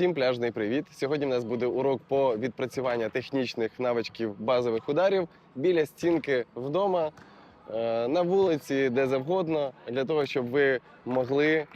Всім пляжний привіт! Сьогодні в нас буде урок по відпрацюванню технічних навичків базових ударів біля стінки вдома, е, на вулиці, де завгодно, для того, щоб ви могли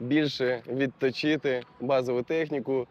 більше відточити базову техніку,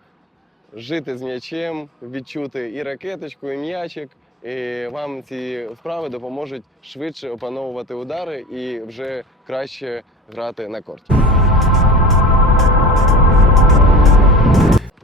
жити з м'ячем, відчути і ракеточку, і м'ячик. І вам ці вправи допоможуть швидше опановувати удари і вже краще грати на корті.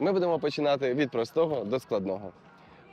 Ми будемо починати від простого до складного.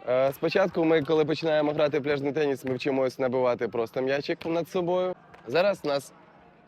Е, Спочатку ми, коли починаємо грати пляжний теніс, ми вчимось набивати просто м'ячик над собою. Зараз у нас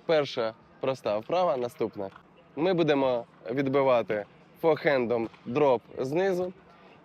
перша проста вправа наступна. Ми будемо відбивати форхендом дроп знизу.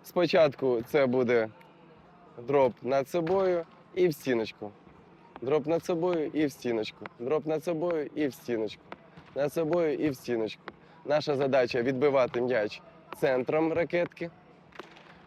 Спочатку це буде дроп над собою і в стіночку. Дроп над собою і в стіночку. Дроп над собою і в стіночку. Над собою і в стіночку. Наша задача відбивати м'яч центром ракетки.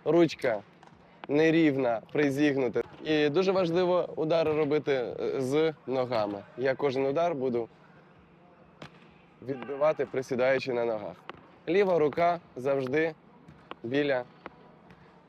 Ручка нерівна, призігнута. І дуже важливо удари робити е, з ногами. Я кожен удар буду відбивати, присідаючи на ногах. Ліва рука завжди біля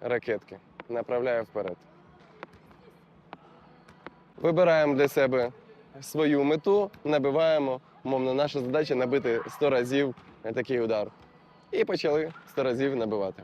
ракетки. Направляю вперед. Вибираємо для себе свою мету, набиваємо. Мовно, наша задача набити 100 разів такий удар. І почали 100 разів набивати.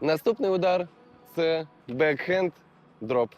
Наступний удар це бекхенд дроп.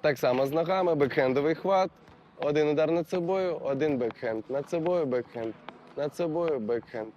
Так само з ногами, бекхендовий хват. Один удар над собою, один бекхенд. Над собою бекхенд. Над собою бекхенд.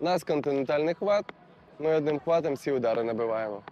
У нас континентальний хват. Ми одним хватом всі удари набиваємо.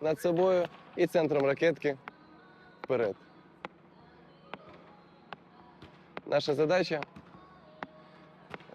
Над собою і центром ракетки вперед. Наша задача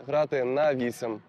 грати на вісім.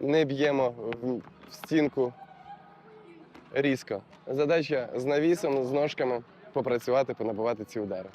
Не б'ємо в стінку різко. Задача з навісом, з ножками попрацювати, понабивати ці удари.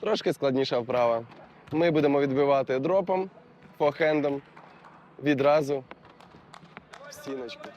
Трошки складніша вправа. Ми будемо відбивати дропом, фохендом, відразу в стіночку.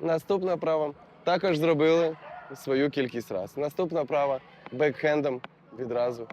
Наступна вправа також зробили свою кількість раз. Наступна вправа бекхендом відразу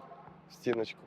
в стіночку.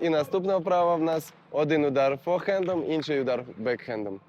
І наступна вправа в нас один удар форхендом, інший удар бекхендом.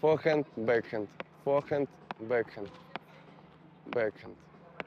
Форхенд, бекхенд, форхенд, бекхенд, бекхенд.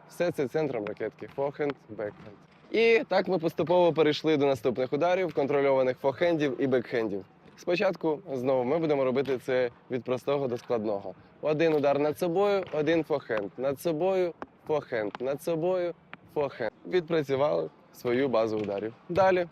Все це центром ракетки. Форхенд, бекхенд. І так ми поступово перейшли до наступних ударів, контрольованих форхендів і бекхендів. Спочатку знову ми будемо робити це від простого до складного. Один удар над собою, один форхенд. Над собою, форхенд. Над собою, форхенд. Відпрацювали свою базу ударів. Далі.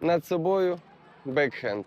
Над собою бекхенд.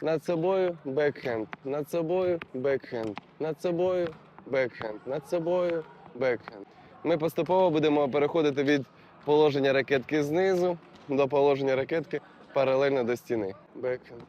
Над собою бекхенд. Над собою бекхенд. Над собою бекхенд. Над собою бекхенд. Ми поступово будемо переходити від положення ракетки знизу до положення ракетки паралельно до стіни. Бекхенд.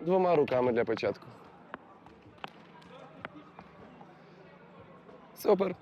Двома руками для початку. Супер.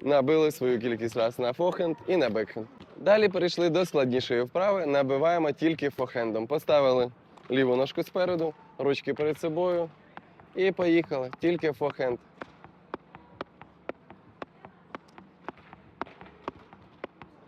Набили свою кількість раз на фохенд і на бекхенд. Далі перейшли до складнішої вправи. Набиваємо тільки фохендом. Поставили ліву ножку спереду, ручки перед собою. І поїхали. Тільки фохенд.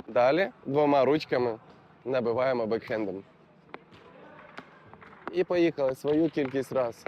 Далі двома ручками набиваємо бекхендом. І поїхали свою кількість раз.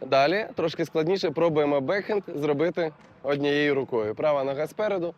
Далі трошки складніше пробуємо бекхенд зробити однією рукою. Права нога спереду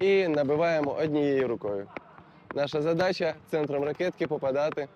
і набиваємо однією рукою. Наша задача центром ракетки попадати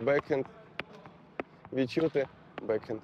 бекхенд, відчути бекхенд.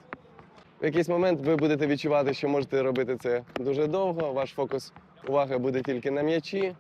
В якийсь момент ви будете відчувати, що можете робити це дуже довго. Ваш фокус уваги буде тільки на м'ячі,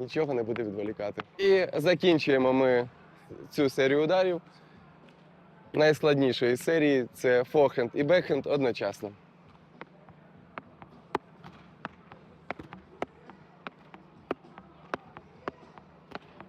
нічого не буде відволікати. І закінчуємо ми цю серію ударів. Найскладнішої серії це форхенд і бекхенд одночасно.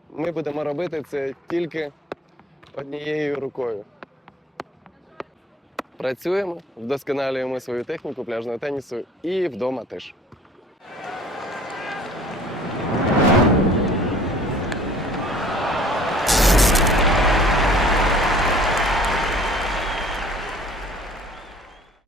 Ми будемо робити це тільки однією рукою. Працюємо, вдосконалюємо свою техніку пляжного тенісу і вдома теж.